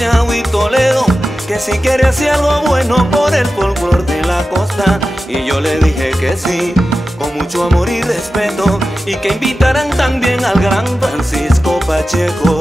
Y Toledo, que si quiere hacer algo bueno por el folclor de la costa. Y yo le dije que sí, con mucho amor y respeto, y que invitaran también al gran Francisco Pacheco.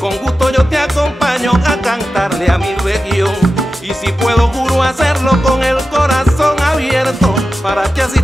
Con gusto yo te acompaño a cantarle a mi región. Y si puedo, juro hacerlo con el corazón abierto. Para que así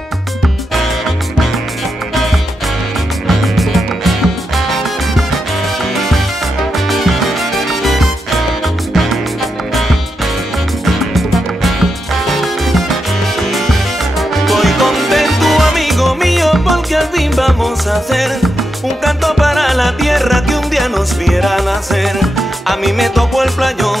un canto para la tierra que un día nos viera nacer. A mí me tocó el playón,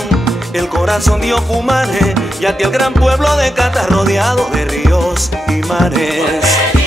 el corazón de Ocumare y a ti el gran pueblo de Cata rodeado de ríos y mares.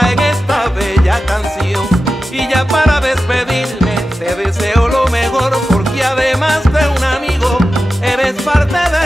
En esta bella canción. Y ya para despedirme te deseo lo mejor porque además de un amigo eres parte del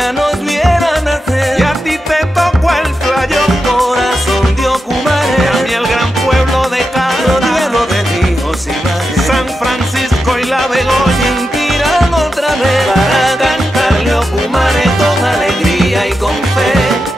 tierra. Un día nos vieran nacer. Y a ti te tocó el playón. Corazón de Ocumare. Y a mí el gran pueblo de Caro. Rodeado de y mares. San Francisco y la Begoña. Sentirán otra vez. Para cantarle Ocumare con alegría y con fe.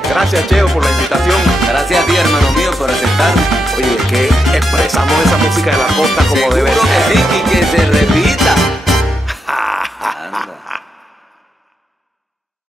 Gracias, Cheo, por la invitación. Gracias a ti, hermano mío, por aceptarme. Oye, que expresamos esa música de la costa como Seguro debe ser. que sí, y que se repita.